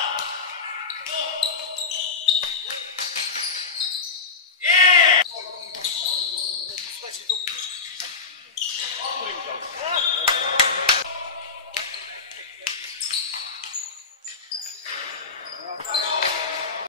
up.